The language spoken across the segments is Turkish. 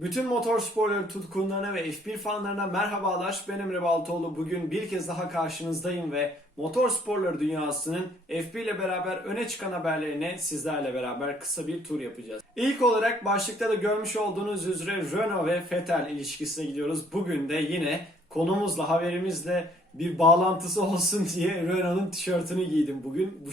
Bütün motorsporları tutkunlarına ve F1 fanlarına merhabalar. Ben Emre Baltoğlu. Bugün bir kez daha karşınızdayım ve motorsporları dünyasının F1 ile beraber öne çıkan haberlerine sizlerle beraber kısa bir tur yapacağız. İlk olarak başlıkta da görmüş olduğunuz üzere Renault ve Vettel ilişkisine gidiyoruz. Bugün de yine konumuzla, haberimizle bir bağlantısı olsun diye Renault'un tişörtünü giydim bugün. Bu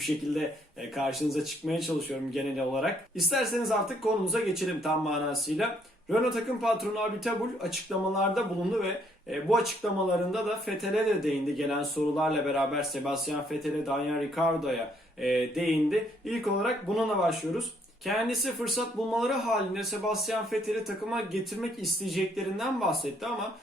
şekilde e, karşınıza çıkmaya çalışıyorum genel olarak. İsterseniz artık konumuza geçelim tam manasıyla. Renault takım patronu Abi Tabul açıklamalarda bulundu ve e, bu açıklamalarında da Vettel'e de değindi. Gelen sorularla beraber Sebastian Vettel'e, Daniel Ricciardo'ya e, değindi. İlk olarak bununla başlıyoruz. Kendisi fırsat bulmaları halinde Sebastian Vettel'i takıma getirmek isteyeceklerinden bahsetti ama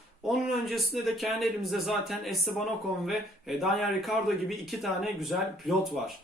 onun öncesinde de kendi elimizde zaten Esteban Ocon ve e, Daniel Ricciardo gibi iki tane güzel pilot var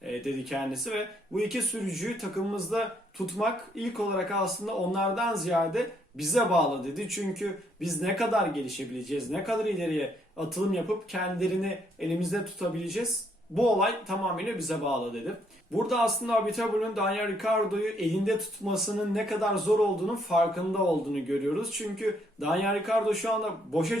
dedi kendisi ve bu iki sürücüyü takımımızda tutmak ilk olarak aslında onlardan ziyade bize bağlı dedi. Çünkü biz ne kadar gelişebileceğiz, ne kadar ileriye atılım yapıp kendilerini elimizde tutabileceğiz. Bu olay tamamıyla bize bağlı dedi. Burada aslında Abitabul'un Daniel Ricciardo'yu elinde tutmasının ne kadar zor olduğunun farkında olduğunu görüyoruz. Çünkü Daniel Ricciardo şu anda boşa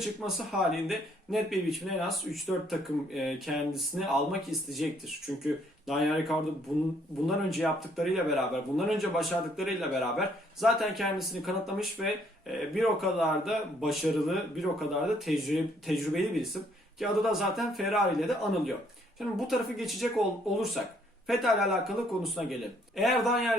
çıkması halinde net bir biçimde en az 3-4 takım e, kendisini almak isteyecektir. Çünkü Daniel Ricciardo bun, bundan önce yaptıklarıyla beraber, bundan önce başardıklarıyla beraber zaten kendisini kanıtlamış ve e, bir o kadar da başarılı, bir o kadar da tecrübe, tecrübeli bir isim. Ki adı da zaten Ferrari ile de anılıyor. Şimdi bu tarafı geçecek ol, olursak Vettel alakalı konusuna gelelim. Eğer Daniel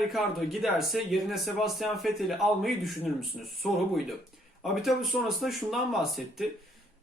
Ricciardo giderse yerine Sebastian Vettel'i almayı düşünür müsünüz? Soru buydu. Abi tabi sonrasında şundan bahsetti.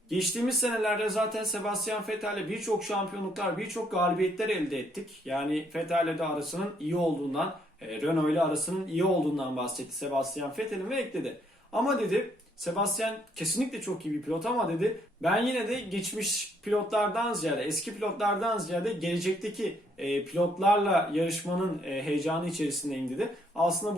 Geçtiğimiz senelerde zaten Sebastian Vettel'le birçok şampiyonluklar, birçok galibiyetler elde ettik. Yani Vettel'le de arasının iyi olduğundan, e, Renault ile arasının iyi olduğundan bahsetti Sebastian Vettel'in ve ekledi. Ama dedi Sebastian kesinlikle çok iyi bir pilot ama dedi ben yine de geçmiş pilotlardan ziyade, eski pilotlardan ziyade gelecekteki e, pilotlarla yarışmanın e, heyecanı içerisindeyim dedi. Aslında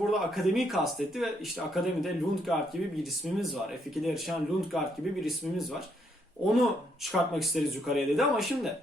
burada akademiyi kastetti ve işte akademide Lundgaard gibi bir ismimiz var. F2'de yarışan Lundgaard gibi bir ismimiz var. Onu çıkartmak isteriz yukarıya dedi ama şimdi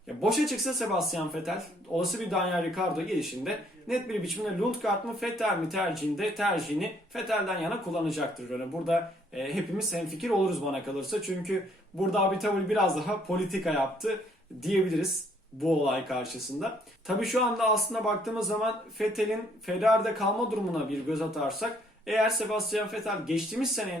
ya boşa çıksa Sebastian Vettel olası bir Daniel Ricciardo gelişinde net bir biçimde Lundgaard mı Vettel mi tercihinde tercihini Vettel'den yana kullanacaktır. Yani burada e, hepimiz hemfikir oluruz bana kalırsa. Çünkü burada Abitavul biraz daha politika yaptı diyebiliriz bu olay karşısında. Tabii şu anda aslında baktığımız zaman Vettel'in Ferrari'de kalma durumuna bir göz atarsak eğer Sebastian Vettel geçtiğimiz seneye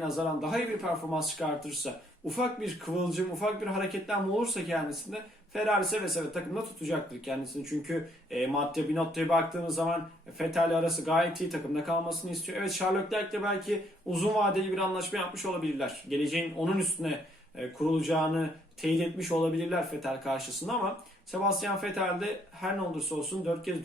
nazaran daha iyi bir performans çıkartırsa ufak bir kıvılcım, ufak bir hareketlenme olursa kendisinde Ferrari seve seve takımda tutacaktır kendisini. Çünkü e, Matteo Binotto'ya baktığımız zaman Vettel arası gayet iyi takımda kalmasını istiyor. Evet Charles Leclerc'le belki uzun vadeli bir anlaşma yapmış olabilirler. Geleceğin onun üstüne e, kurulacağını teyit etmiş olabilirler Vettel karşısında ama Sebastian Vettel de her ne olursa olsun 4 kez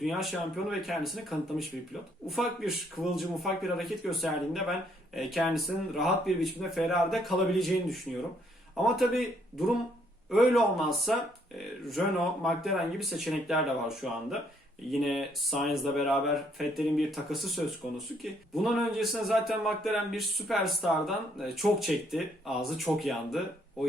dünya şampiyonu ve kendisini kanıtlamış bir pilot. Ufak bir kıvılcım, ufak bir hareket gösterdiğinde ben e, kendisinin rahat bir biçimde Ferrari'de kalabileceğini düşünüyorum. Ama tabii durum öyle olmazsa e, Renault, McLaren gibi seçenekler de var şu anda. Yine Sainz'la beraber Vettel'in bir takası söz konusu ki bunun öncesinde zaten McLaren bir süperstardan e, çok çekti. Ağzı çok yandı. O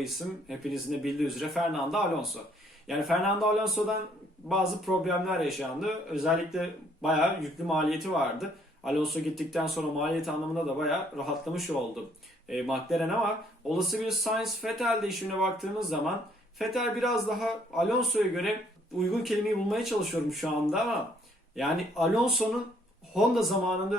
isim hepinizin de bildiği üzere Fernando Alonso. Yani Fernando Alonso'dan bazı problemler yaşandı. Özellikle bayağı yüklü maliyeti vardı. Alonso gittikten sonra maliyet anlamında da bayağı rahatlamış oldu e, McLaren ama olası bir Sainz Vettel değişimine baktığımız zaman Vettel biraz daha Alonso'ya göre uygun kelimeyi bulmaya çalışıyorum şu anda ama yani Alonso'nun Honda zamanında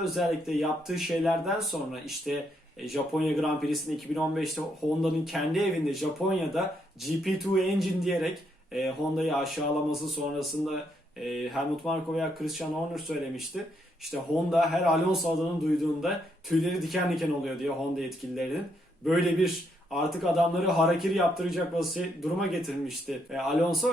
özellikle yaptığı şeylerden sonra işte e, Japonya Grand Prix'sinde 2015'te Honda'nın kendi evinde Japonya'da GP2 engine diyerek e, Honda'yı aşağılaması sonrasında e, Helmut Marko veya Christian Horner söylemişti. İşte Honda her Alonso adını duyduğunda tüyleri diken diken oluyor diye Honda yetkililerinin. Böyle bir artık adamları harakiri yaptıracak vaziyet duruma getirmişti e, Alonso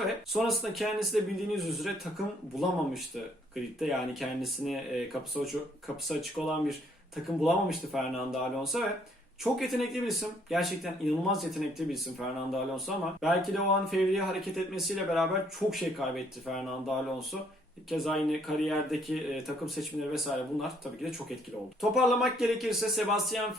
ve sonrasında kendisi de bildiğiniz üzere takım bulamamıştı gridde. Yani kendisine e, kapısı, açık, kapısı açık olan bir takım bulamamıştı Fernando Alonso ve çok yetenekli bir isim. Gerçekten inanılmaz yetenekli bir isim Fernando Alonso ama belki de o an fevri hareket etmesiyle beraber çok şey kaybetti Fernando Alonso. Keza yine kariyerdeki e, takım seçimleri vesaire bunlar tabii ki de çok etkili oldu. Toparlamak gerekirse Sebastian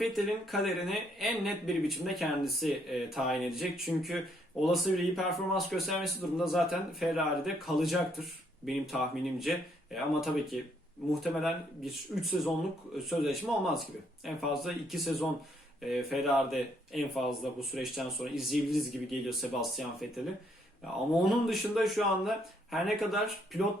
Vettel'in kaderini en net bir biçimde kendisi e, tayin edecek. Çünkü olası bir iyi performans göstermesi durumunda zaten Ferrari'de kalacaktır benim tahminimce. E, ama tabii ki muhtemelen bir 3 sezonluk sözleşme olmaz gibi. En fazla 2 sezon e, Ferrari'de en fazla bu süreçten sonra izleyebiliriz gibi geliyor Sebastian Vettel'i. Ama onun dışında şu anda her ne kadar pilot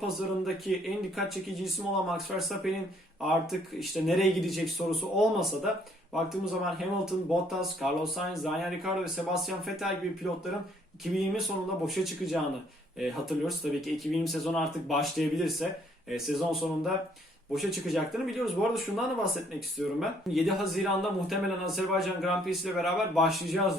pazarındaki en dikkat çekici isim olan Max Verstappen'in artık işte nereye gidecek sorusu olmasa da baktığımız zaman Hamilton, Bottas, Carlos Sainz, Daniel Ricciardo ve Sebastian Vettel gibi pilotların 2020 sonunda boşa çıkacağını e, hatırlıyoruz. Tabii ki 2020 sezonu artık başlayabilirse e, sezon sonunda boşa çıkacaklarını biliyoruz. Bu arada şundan da bahsetmek istiyorum ben. 7 Haziran'da muhtemelen Azerbaycan Grand Prix ile beraber başlayacağız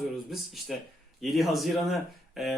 diyoruz biz. İşte 7 Haziran'ı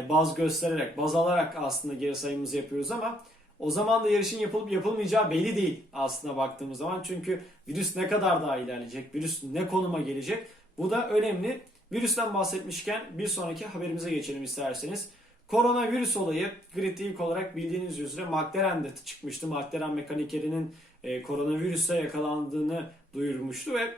baz göstererek, baz alarak aslında geri sayımımızı yapıyoruz ama o zaman da yarışın yapılıp yapılmayacağı belli değil aslında baktığımız zaman. Çünkü virüs ne kadar daha ilerleyecek, virüs ne konuma gelecek bu da önemli. Virüsten bahsetmişken bir sonraki haberimize geçelim isterseniz. Koronavirüs olayı gridde ilk olarak bildiğiniz üzere McLaren'de çıkmıştı. McLaren mekanikerinin e, koronavirüse yakalandığını duyurmuştu ve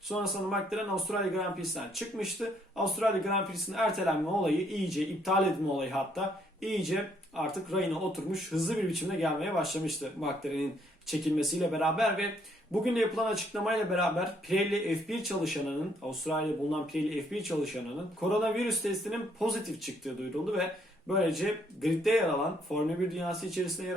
sonrasında McLaren Avustralya Grand Prix'sinden çıkmıştı. Avustralya Grand Prix'sinin ertelenme olayı iyice iptal edilme olayı hatta iyice artık rayına oturmuş hızlı bir biçimde gelmeye başlamıştı McLaren'in çekilmesiyle beraber ve bugün de yapılan açıklamayla beraber Pirelli F1 çalışanının Avustralya'da bulunan Pirelli F1 çalışanının koronavirüs testinin pozitif çıktığı duyuruldu ve Böylece gridde yer alan, Formula 1 dünyası içerisinde yer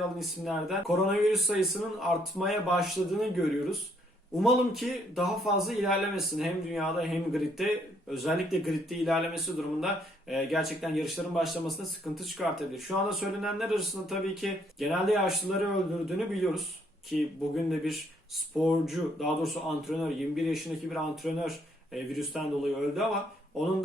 alan isimlerden koronavirüs sayısının artmaya başladığını görüyoruz. Umalım ki daha fazla ilerlemesin hem dünyada hem gridde özellikle gridde ilerlemesi durumunda e, gerçekten yarışların başlamasına sıkıntı çıkartabilir. Şu anda söylenenler arasında tabii ki genelde yaşlıları öldürdüğünü biliyoruz ki bugün de bir sporcu daha doğrusu antrenör 21 yaşındaki bir antrenör e, virüsten dolayı öldü ama onun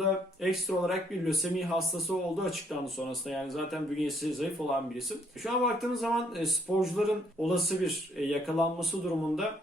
da ekstra olarak bir lösemi hastası olduğu açıklandı sonrasında. Yani zaten bünyesi zayıf olan birisi. Şu an baktığımız zaman e, sporcuların olası bir yakalanması durumunda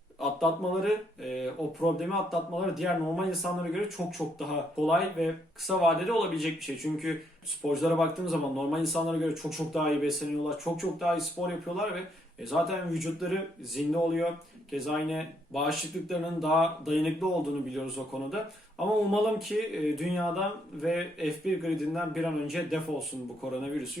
atlatmaları, e, o problemi atlatmaları diğer normal insanlara göre çok çok daha kolay ve kısa vadede olabilecek bir şey. Çünkü sporculara baktığımız zaman normal insanlara göre çok çok daha iyi besleniyorlar, çok çok daha iyi spor yapıyorlar ve e, zaten vücutları zinde oluyor. Keza yine bağışıklıklarının daha dayanıklı olduğunu biliyoruz o konuda. Ama umalım ki e, dünyadan ve F1 gridinden bir an önce defolsun bu koronavirüsü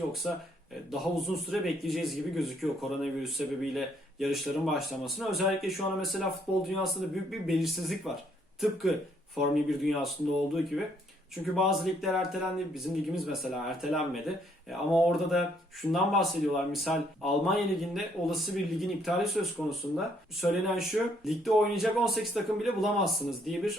yoksa e, daha uzun süre bekleyeceğiz gibi gözüküyor koronavirüs sebebiyle yarışların başlamasına. Özellikle şu an mesela futbol dünyasında büyük bir belirsizlik var. Tıpkı Formula 1 dünyasında olduğu gibi. Çünkü bazı ligler ertelendi. Bizim ligimiz mesela ertelenmedi. E, ama orada da şundan bahsediyorlar. Misal Almanya liginde olası bir ligin iptali söz konusunda söylenen şu. Ligde oynayacak 18 takım bile bulamazsınız diye bir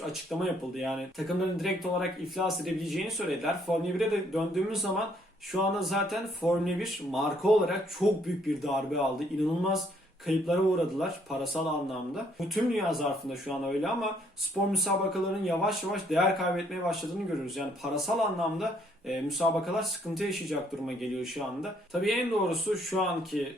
açıklama yapıldı. Yani takımların direkt olarak iflas edebileceğini söylediler. Formula 1'e de döndüğümüz zaman şu anda zaten Formula 1 marka olarak çok büyük bir darbe aldı. İnanılmaz kayıplara uğradılar parasal anlamda. Bu tüm dünya zarfında şu an öyle ama spor müsabakalarının yavaş yavaş değer kaybetmeye başladığını görüyoruz. Yani parasal anlamda e, müsabakalar sıkıntı yaşayacak duruma geliyor şu anda. Tabii en doğrusu şu anki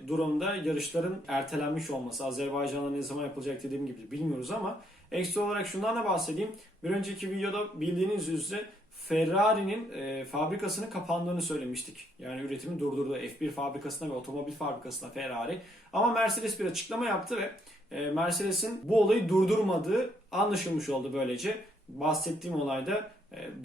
durumda yarışların ertelenmiş olması. Azerbaycan'da ne zaman yapılacak dediğim gibi bilmiyoruz ama ekstra olarak şundan da bahsedeyim. Bir önceki videoda bildiğiniz üzere Ferrari'nin e, fabrikasının kapandığını söylemiştik. Yani üretimi durdurdu F1 fabrikasına ve otomobil fabrikasına Ferrari. Ama Mercedes bir açıklama yaptı ve e, Mercedes'in bu olayı durdurmadığı anlaşılmış oldu böylece. Bahsettiğim olayda e,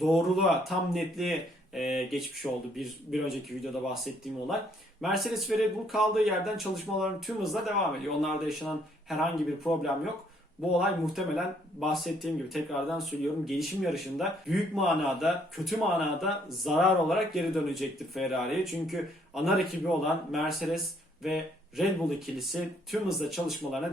doğruluğa, tam netliğe e, geçmiş oldu bir, bir önceki videoda bahsettiğim olay. Mercedes ve Red Bull kaldığı yerden çalışmaların tüm hızla devam ediyor. Onlarda yaşanan herhangi bir problem yok. Bu olay muhtemelen bahsettiğim gibi tekrardan söylüyorum gelişim yarışında büyük manada, kötü manada zarar olarak geri dönecektir Ferrari'ye. Çünkü ana rakibi olan Mercedes ve Red Bull ikilisi tüm hızla çalışmalarına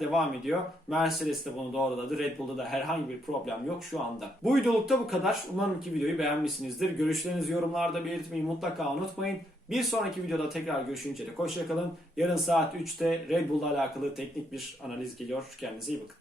devam ediyor. Mercedes de bunu doğruladı. Red Bull'da da herhangi bir problem yok şu anda. Bu videolukta bu kadar. Umarım ki videoyu beğenmişsinizdir. Görüşlerinizi yorumlarda belirtmeyi mutlaka unutmayın. Bir sonraki videoda tekrar görüşünce de hoşçakalın. Yarın saat 3'te Red Bull'la alakalı teknik bir analiz geliyor. Kendinize iyi bakın.